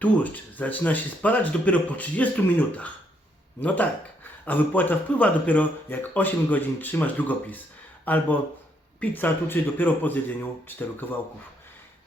Tłuszcz zaczyna się spalać dopiero po 30 minutach. No tak, a wypłata wpływa dopiero jak 8 godzin trzymasz długopis. Albo pizza tuczy dopiero po zjedzeniu czteru kawałków.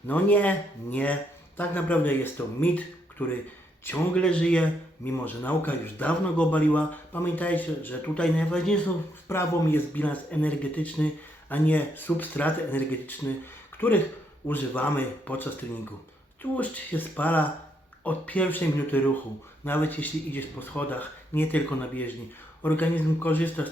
No nie, nie. Tak naprawdę jest to mit, który ciągle żyje, mimo że nauka już dawno go obaliła. Pamiętajcie, że tutaj najważniejszą sprawą jest bilans energetyczny, a nie substrat energetyczny, których używamy podczas treningu. Tłuszcz się spala od pierwszej minuty ruchu, nawet jeśli idziesz po schodach, nie tylko na bieżni. Organizm korzysta z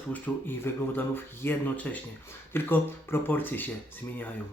tłuszczu i węglowodanów jednocześnie, tylko proporcje się zmieniają.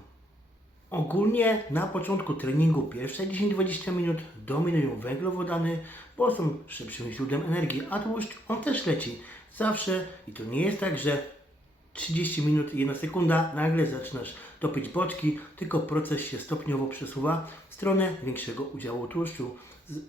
Ogólnie na początku treningu pierwsze 10-20 minut dominują węglowodany, bo są szybszym źródłem energii, a tłuszcz on też leci. Zawsze i to nie jest tak, że 30 minut i 1 sekunda nagle zaczynasz topić boczki, tylko proces się stopniowo przesuwa w stronę większego udziału tłuszczu,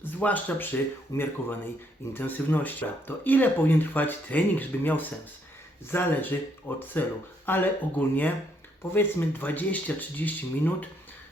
zwłaszcza przy umiarkowanej intensywności. To ile powinien trwać trening, żeby miał sens? Zależy od celu, ale ogólnie powiedzmy 20-30 minut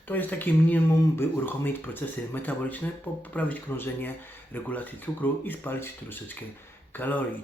to jest takie minimum, by uruchomić procesy metaboliczne, po- poprawić krążenie, regulację cukru i spalić troszeczkę kalorii.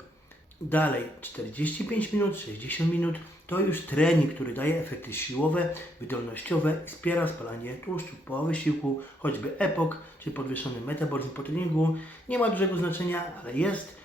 Dalej 45 minut, 60 minut to już trening, który daje efekty siłowe, wydolnościowe i wspiera spalanie tłuszczu po wysiłku, choćby epok czy podwyższony metabolizm po treningu. Nie ma dużego znaczenia, ale jest.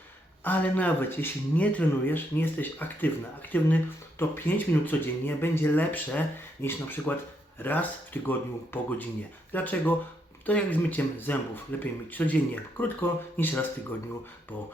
Ale nawet jeśli nie trenujesz, nie jesteś aktywna, aktywny, to 5 minut codziennie będzie lepsze niż na przykład raz w tygodniu po godzinie. Dlaczego? To jak z myciem zębów. Lepiej mieć codziennie krótko niż raz w tygodniu po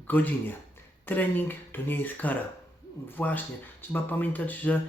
godzinie. Trening to nie jest kara. Właśnie, trzeba pamiętać, że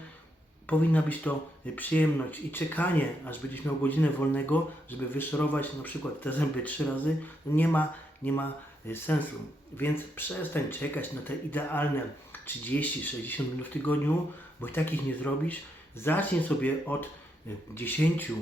powinna być to przyjemność i czekanie, aż będziesz miał godzinę wolnego, żeby wyszorować na przykład te zęby trzy razy, nie ma, nie ma y, sensu. Więc przestań czekać na te idealne 30-60 minut w tygodniu, bo i takich nie zrobisz. Zacznij sobie od y, 10, y,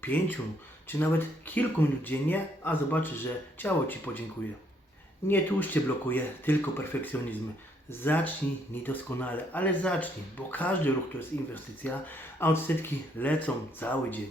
5 czy nawet kilku minut dziennie, a zobaczysz, że ciało Ci podziękuje. Nie tłuszcz cię blokuje, tylko perfekcjonizm. Zacznij niedoskonale, ale zacznij, bo każdy ruch to jest inwestycja, a odsetki lecą cały dzień.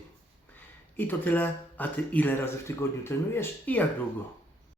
I to tyle, a ty ile razy w tygodniu trenujesz i jak długo?